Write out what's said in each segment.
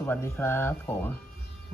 สวัสดีครับผม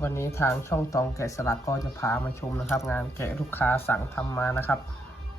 วันนี้ทางช่องตองแกะสลักก็จะพามาชมนะครับ งานแกะลูกค้าสั่งทำมานะครับ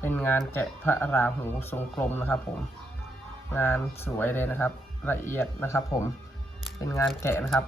เป็นงานแกะพระราหูทรงกลมนะครับ ผม งานสวยเลยนะครับ ละเอียดนะครับ ผมเป็นงานแกะนะครับ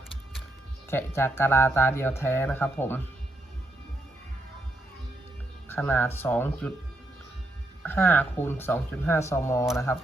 แกะจากกะลาตาเดียวแท้นะครับ ผม ขนาด 2.5คูณ2.5 ซมนะครับ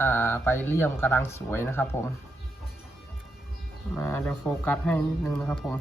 อ่าไปเลี่ยมกำลังสวยนะครับ ผม มาเดี๋ยวโฟกัสให้นิดนึงนะครับผม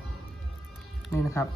นี่นะครับ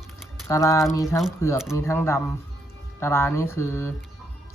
กะลามีทั้งเผือกมีทั้งดำกะลานี่คือ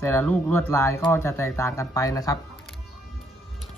แต่ละลูกลวดลายก็จะแตกต่างกันไปนะครับ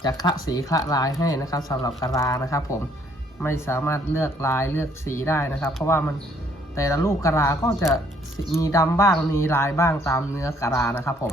จะคละสีคละลายให้นะครับสำหรับกะลานะครับ ผมไม่สามารถเลือกลายเลือกสีได้นะครับ เพราะว่ามันแต่ละลูกกะลาก็จะมีดำบ้างมีลายบ้างตามเนื้อกะลานะครับ ผม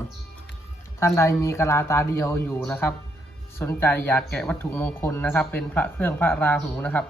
ท่านใดมีกะลาตาเดียวอยู่นะครับ สนใจอยากแกะวัตถุมงคลนะครับ เป็นพระเครื่องพระราหูนะครับ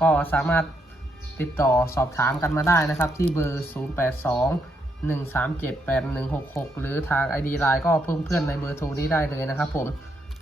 ก็สามารถติดต่อสอบถามกันมาได้นะครับ ที่เบอร์ 082 137 8166 หรือทาง ID Line ก็เพิ่มเพื่อนในเบอร์โทรนี้ได้เลยนะครับผม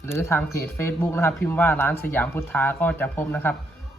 หรือทางเพจ Facebook นะครับ พิมพ์ว่าร้านสยามพุทธาก็จะพบนะครับ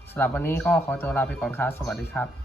สำหรับวันนี้ก็ขอตัวลาไปก่อนครับ สวัสดีครับ